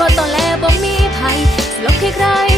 บ่ตอแลบ่มีภัยสิลบให้ใคร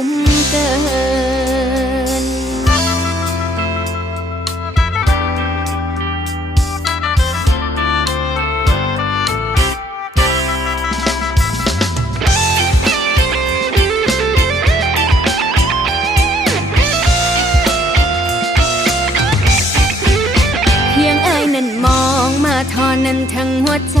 ทอนั้นทั้งหัวใจ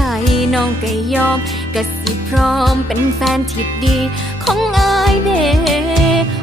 น้องก็ยอมก็สิพร้อมเป็นแฟนที่ดีของอายเด้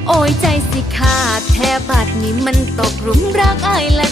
โอ้ยใจสิขาดแทบบาดนี้มันตกหลุมรักอายละ